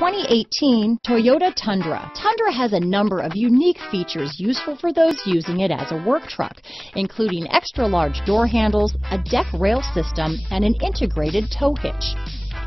2018 Toyota Tundra. Tundra has a number of unique features useful for those using it as a work truck, including extra large door handles, a deck rail system, and an integrated tow hitch.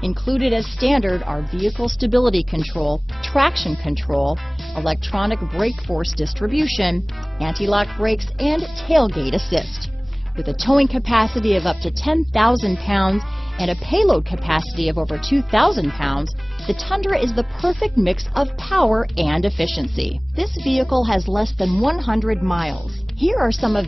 Included as standard are vehicle stability control, traction control, electronic brake force distribution, anti-lock brakes, and tailgate assist. With a towing capacity of up to 10,000 pounds and a payload capacity of over 2,000 pounds, the Tundra is the perfect mix of power and efficiency. This vehicle has less than 100 miles. Here are some of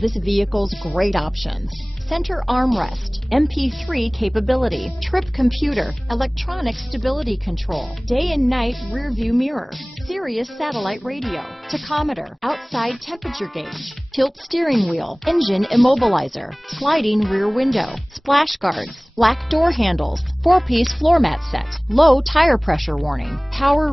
this vehicle's great options. Center armrest, MP3 capability, trip computer, electronic stability control, day and night rear view mirror, Sirius satellite radio, tachometer, outside temperature gauge, tilt steering wheel, engine immobilizer, sliding rear window, splash guards, black door handles, four-piece floor mat set, low tire pressure warning, power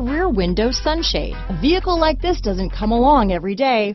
rear window sunshade. A vehicle like this doesn't come along every day.